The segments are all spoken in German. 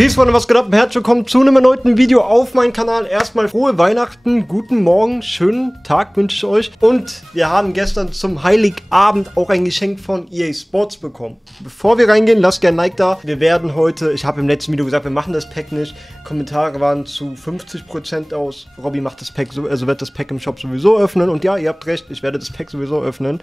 Peace, Freunde, was geht ab? Herzlich willkommen zu einem erneuten Video auf meinem Kanal. Erstmal frohe Weihnachten, guten Morgen, schönen Tag wünsche ich euch. Und wir haben gestern zum Heiligabend auch ein Geschenk von EA Sports bekommen. Bevor wir reingehen, lasst gerne ein Like da. Wir werden heute, ich habe im letzten Video gesagt, wir machen das Pack nicht. Kommentare waren zu 50% aus. Robby macht das Pack, so, also wird das Pack im Shop sowieso öffnen. Und ja, ihr habt recht, ich werde das Pack sowieso öffnen.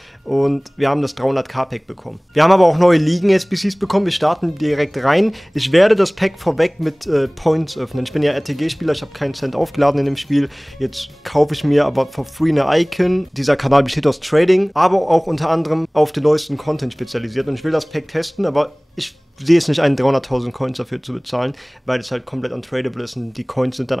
Und wir haben das 300k Pack bekommen. Wir haben aber auch neue Ligen-SBCs bekommen. Wir starten direkt rein. Ich werde das Pack vorweg mit äh, Points öffnen. Ich bin ja RTG-Spieler, ich habe keinen Cent aufgeladen in dem Spiel. Jetzt kaufe ich mir aber for free eine Icon. Dieser Kanal besteht aus Trading, aber auch unter anderem auf den neuesten Content spezialisiert. Und ich will das Pack testen, aber ich sehe es nicht ein, 300.000 Coins dafür zu bezahlen, weil es halt komplett untradable ist und die Coins sind dann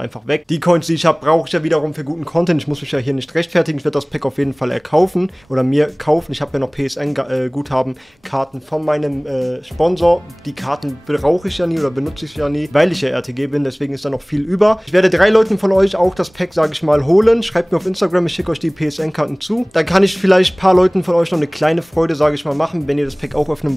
einfach weg. Die Coins, die ich habe, brauche ich ja wiederum für guten Content. Ich muss mich ja hier nicht rechtfertigen. Ich werde das Pack auf jeden Fall erkaufen oder mir kaufen. Ich habe ja noch PSN-Guthaben, Karten von meinem äh, Sponsor. Die Karten brauche ich ja nie oder benutze ich ja nie, weil ich ja RTG bin. Deswegen ist da noch viel über. Ich werde drei Leuten von euch auch das Pack, sage ich mal, holen. Schreibt mir auf Instagram, ich schicke euch die PSN-Karten zu. Dann kann ich vielleicht ein paar Leuten von euch noch eine kleine Freude, sage ich mal, machen, wenn ihr das Pack auch öffnen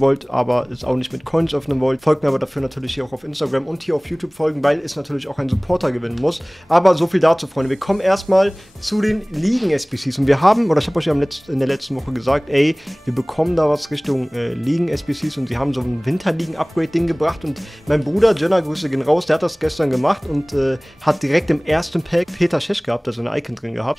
wollt, aber es auch nicht mit Coins öffnen wollt. Folgt mir aber dafür natürlich hier auch auf Instagram und hier auf YouTube folgen, weil es natürlich auch ein Supporter gewinnen muss. Aber so viel dazu, Freunde. Wir kommen erstmal zu den Ligen-SBCs. Und wir haben, oder ich habe euch ja in der letzten Woche gesagt, ey, wir bekommen da was Richtung äh, Ligen-SBCs und sie haben so ein Winterligen-Upgrade-Ding gebracht. Und mein Bruder, Jenna, Grüße gehen raus, der hat das gestern gemacht und äh, hat direkt im ersten Pack Peter Schesch gehabt, also eine Icon drin gehabt.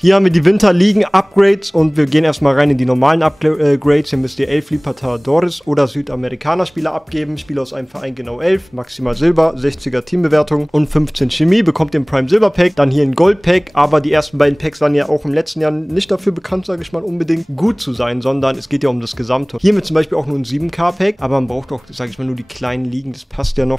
Hier haben wir die Winterligen-Upgrades und wir gehen erstmal rein in die normalen Upgrades. Hier müsst ihr elf Libertadores oder Südamerikaner-Spieler abgeben. Spieler aus einem Verein genau 11, maximal Silber, 60er Teambewertung und 15 Chemie. Bekommt ein Prime Silber Pack, dann hier ein Gold Pack, aber die ersten beiden Packs waren ja auch im letzten Jahr nicht dafür bekannt, sage ich mal, unbedingt gut zu sein, sondern es geht ja um das Gesamte. Hier mit zum Beispiel auch nur ein 7K Pack, aber man braucht auch, sage ich mal, nur die kleinen Ligen, das passt ja noch.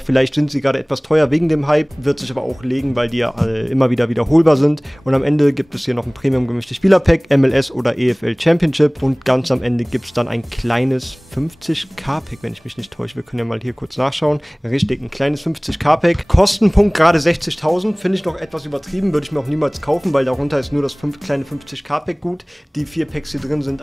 Vielleicht sind sie gerade etwas teuer wegen dem Hype, wird sich aber auch legen, weil die ja äh, immer wieder wiederholbar sind. Und am Ende gibt es hier noch ein Premium gemischte Spieler Pack, MLS oder EFL Championship und ganz am Ende gibt es dann ein kleines 50k Pack, wenn ich mich nicht täusche. Wir können ja mal hier kurz nachschauen. Richtig, ein kleines 50k-Pack. Kostenpunkt gerade 60.000. Finde ich noch etwas übertrieben. Würde ich mir auch niemals kaufen, weil darunter ist nur das 5, kleine 50k-Pack gut. Die vier Packs hier drin sind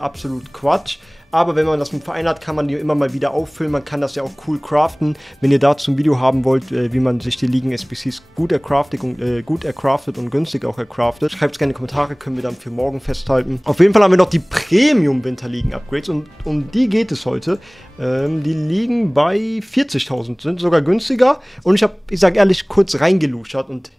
absolut Quatsch. Aber wenn man das im Verein hat, kann man die immer mal wieder auffüllen. Man kann das ja auch cool craften. Wenn ihr dazu ein Video haben wollt, äh, wie man sich die Ligen-SBCs gut ercraftet und, äh, gut ercraftet und günstig auch ercraftet, schreibt es gerne in die Kommentare, können wir dann für morgen festhalten. Auf jeden Fall haben wir noch die Premium-Winterligen-Upgrades und um die geht es heute. Ähm, die liegen bei 40.000, sind sogar günstiger. Und ich habe, ich sage ehrlich, kurz reingeluschert. Und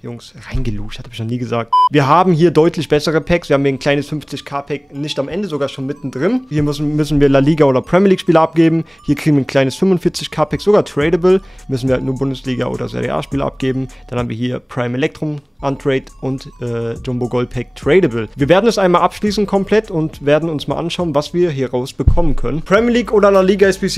Jungs, reingeluschert habe ich noch nie gesagt. Wir haben hier deutlich bessere Packs. Wir haben hier ein kleines 50k-Pack nicht am Ende, sogar schon mittendrin. Hier müssen, müssen wir La Liga oder Premier League Spieler abgeben. Hier kriegen wir ein kleines 45k-Pack, sogar tradable. Müssen wir halt nur Bundesliga oder Serie A Spieler abgeben. Dann haben wir hier Prime Electrum Untrade und äh, Jumbo Gold Pack Tradable. Wir werden es einmal abschließen komplett und werden uns mal anschauen, was wir hier raus bekommen können. Premier League oder La Liga SBC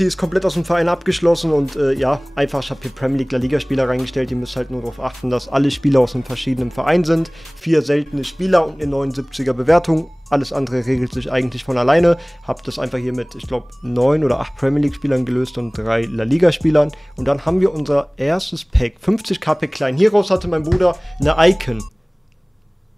ist komplett aus dem Verein abgeschlossen und äh, ja, einfach, ich habe hier Premier League La Liga Spieler reingestellt. Ihr müsst halt nur darauf achten, dass alle Spieler aus einem verschiedenen Verein sind. Vier seltene Spieler und eine 79er Bewertung alles andere regelt sich eigentlich von alleine. Habe das einfach hier mit, ich glaube, neun oder acht Premier League-Spielern gelöst und drei La Liga-Spielern. Und dann haben wir unser erstes Pack, 50k Pack klein. Hier raus hatte mein Bruder eine Icon.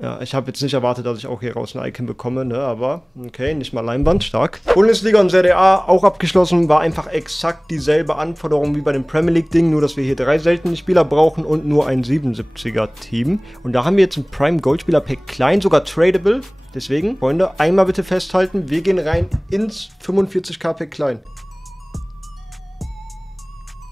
Ja, ich habe jetzt nicht erwartet, dass ich auch hier raus ein Icon bekomme, ne? aber okay, nicht mal Leinwand, stark. Bundesliga und Serie A auch abgeschlossen, war einfach exakt dieselbe Anforderung wie bei dem Premier League Ding, nur dass wir hier drei seltene Spieler brauchen und nur ein 77er Team. Und da haben wir jetzt ein Prime Goldspieler Pack klein, sogar tradable. Deswegen, Freunde, einmal bitte festhalten, wir gehen rein ins 45k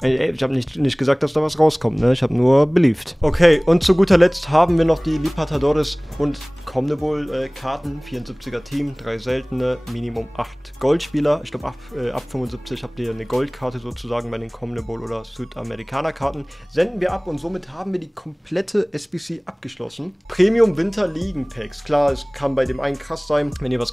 Klein. Ich habe nicht, nicht gesagt, dass da was rauskommt, ne? Ich habe nur believed. Okay, und zu guter Letzt haben wir noch die Libertadores und Comnable äh, Karten. 74er Team, drei seltene, Minimum 8 Goldspieler. Ich glaube, ab, äh, ab 75 habt ihr eine Goldkarte sozusagen bei den Comnable oder Südamerikaner Karten. Senden wir ab und somit haben wir die komplette SBC abgeschlossen. Premium Winter Ligen Packs. Klar, es kann bei dem einen krass sein. Wenn ihr was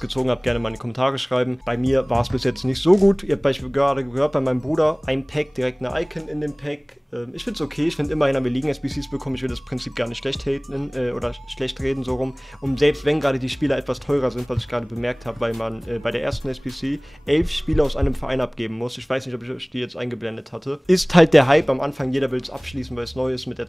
gezogen habt, gerne mal in die Kommentare schreiben. Bei mir war es bis jetzt nicht so gut. Ihr habt gerade gehört, bei meinem Bruder ein Pack direkt eine Icon in dem Pack Ähm, ich finde es okay. Ich finde immerhin haben wir Ligen-SBCs bekommen. Ich will das Prinzip gar nicht schlecht haten äh, oder schlecht reden, so rum. Und selbst wenn gerade die Spieler etwas teurer sind, was ich gerade bemerkt habe, weil man äh, bei der ersten SBC elf Spieler aus einem Verein abgeben muss. Ich weiß nicht, ob ich die jetzt eingeblendet hatte. Ist halt der Hype am Anfang. Jeder will es abschließen, weil es neu ist mit der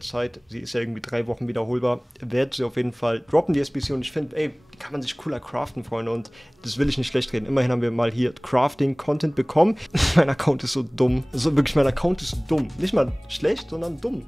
Zeit. Sie ist ja irgendwie drei Wochen wiederholbar. Wird sie auf jeden Fall droppen, die SBC. Und ich finde, ey, die kann man sich cooler craften, Freunde. Und das will ich nicht schlecht reden. Immerhin haben wir mal hier Crafting-Content bekommen. mein Account ist so dumm. Also wirklich, mein Account ist dumm. Nicht mal schlecht, sondern dumm.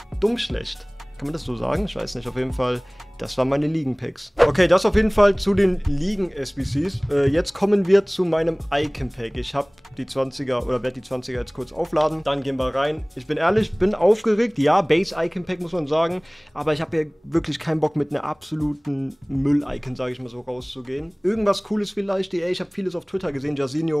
Dumm schlecht. Kann man das so sagen? Ich weiß nicht. Auf jeden Fall, das waren meine Ligen-Packs. Okay, das auf jeden Fall zu den Ligen-SBCs. Äh, jetzt kommen wir zu meinem Icon-Pack. Ich habe die 20er oder werde die 20er jetzt kurz aufladen. Dann gehen wir rein. Ich bin ehrlich, bin aufgeregt. Ja, Base-Icon-Pack muss man sagen. Aber ich habe hier wirklich keinen Bock mit einer absoluten Müll-Icon, sage ich mal so, rauszugehen. Irgendwas Cooles vielleicht. Ey, ich habe vieles auf Twitter gesehen. Jasinho,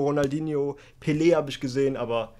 Ronaldinho, Pelé habe ich gesehen. Aber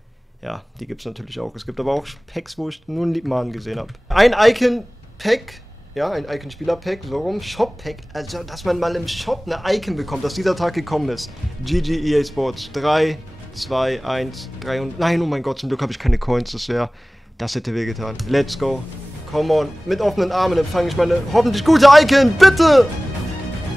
ja, die gibt es natürlich auch. Es gibt aber auch Packs, wo ich nur einen Liebmann gesehen habe. Ein Icon-Pack, ja, ein Icon-Spieler-Pack, so rum, Shop-Pack, also dass man mal im Shop eine Icon bekommt, dass dieser Tag gekommen ist. GG EA Sports 3, 2, 1, 3 und. Nein, oh mein Gott, zum Glück habe ich keine Coins, das wäre. Das hätte wehgetan. Let's go. Come on. Mit offenen Armen empfange ich meine hoffentlich gute Icon. Bitte!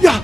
Ja!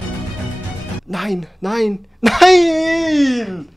Nein, nein, nein!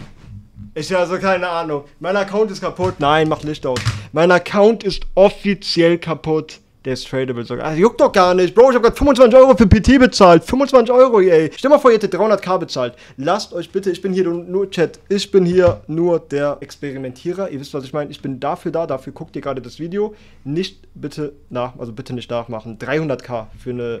Ich habe also keine Ahnung. Mein Account ist kaputt. Nein, mach Licht aus. Mein Account ist offiziell kaputt. Der ist tradable sogar. Ah, juckt doch gar nicht. Bro, ich habe gerade 25 Euro für PT bezahlt. 25 Euro, ey. Stell mal vor, ihr hättet 300k bezahlt. Lasst euch bitte, ich bin hier nur, Chat, ich bin hier nur der Experimentierer. Ihr wisst, was ich meine. Ich bin dafür da, dafür guckt ihr gerade das Video. Nicht bitte nach, also bitte nicht nachmachen. 300k für eine,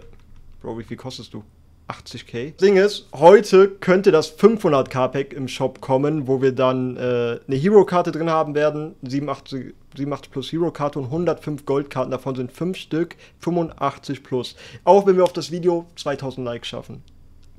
Bro, wie viel kostest du? 80k. Ding ist, heute könnte das 500k Pack im Shop kommen, wo wir dann äh, eine Hero-Karte drin haben werden, 87, 87 plus Hero-Karte und 105 Goldkarten, davon sind 5 Stück, 85 plus. Auch wenn wir auf das Video 2000 Likes schaffen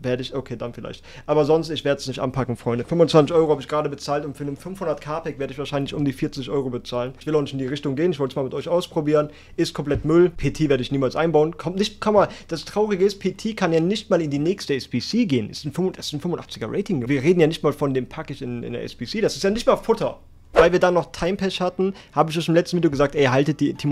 werde ich, okay, dann vielleicht. Aber sonst, ich werde es nicht anpacken, Freunde. 25 Euro habe ich gerade bezahlt und für einen 500k-Pack werde ich wahrscheinlich um die 40 Euro bezahlen. Ich will auch nicht in die Richtung gehen, ich wollte es mal mit euch ausprobieren. Ist komplett Müll. PT werde ich niemals einbauen. Kommt nicht, kann mal, das Traurige ist, PT kann ja nicht mal in die nächste SPC gehen. Ist ein, das ist ein 85er Rating. Wir reden ja nicht mal von dem Package in, in der SPC. Das ist ja nicht mal Futter weil wir dann noch Time Patch hatten, habe ich euch im letzten Video gesagt, ey, haltet die Team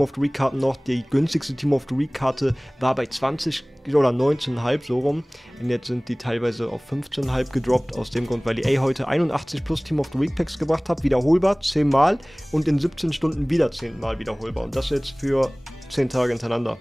of the Week Karten noch. Die günstigste Team of the Week Karte war bei 20 oder 19,5 so rum. Und jetzt sind die teilweise auf 15,5 gedroppt, aus dem Grund, weil ihr heute 81 plus Team of the Week Packs gebracht habt, wiederholbar, 10 Mal und in 17 Stunden wieder 10 Mal wiederholbar. Und das jetzt für 10 Tage hintereinander.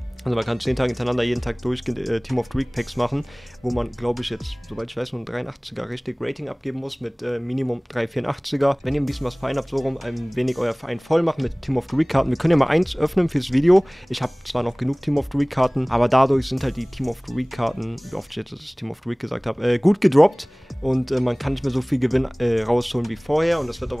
Also man kann 10 Tage hintereinander jeden Tag durchgehend äh, Team of the Week Packs machen, wo man, glaube ich, jetzt, soweit ich weiß, nur ein 83er richtig Rating abgeben muss mit äh, Minimum 384er. Wenn ihr ein bisschen was fein habt, so rum, ein wenig euer Verein voll machen mit Team of the Week Karten. Wir können ja mal eins öffnen fürs Video. Ich habe zwar noch genug Team of the Week Karten, aber dadurch sind halt die Team of the Week Karten, wie oft ich jetzt das Team of the Week gesagt habe, äh, gut gedroppt und äh, man kann nicht mehr so viel Gewinn äh, rausholen wie vorher und das wird auch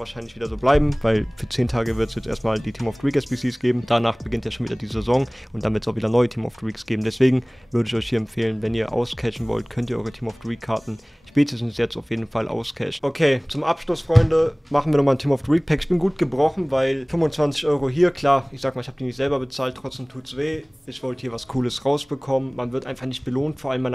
wahrscheinlich wieder so bleiben, weil für 10 Tage wird es jetzt erstmal die Team of the Week SBCs geben. Danach beginnt ja schon wieder die Saison und dann wird es auch wieder neue Team of the Weeks geben. Deswegen würde ich euch hier empfehlen, wenn ihr auscashen wollt, könnt ihr eure Team of the Week Karten spätestens jetzt auf jeden Fall auscashen. Okay, zum Abschluss, Freunde, machen wir nochmal ein Team of the Week Pack. Ich bin gut gebrochen, weil 25 Euro hier, klar, ich sag mal, ich habe die nicht selber bezahlt, trotzdem tut's weh. Ich wollte hier was Cooles rausbekommen. Man wird einfach nicht belohnt, vor allem mein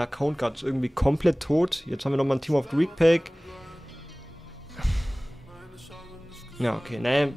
Account gerade ist irgendwie komplett tot. Jetzt haben wir nochmal ein Team of the Week Pack. Ja, okay, ne,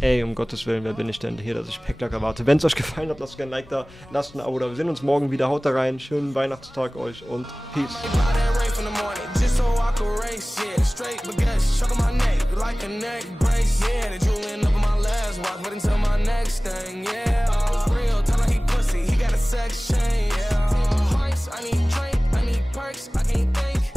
ey, um Gottes Willen, wer bin ich denn hier, dass ich Packlack erwarte. Wenn es euch gefallen hat, lasst gerne ein Like da, lasst ein Abo da. Wir sehen uns morgen wieder. Haut da rein. Schönen Weihnachtstag euch und Peace.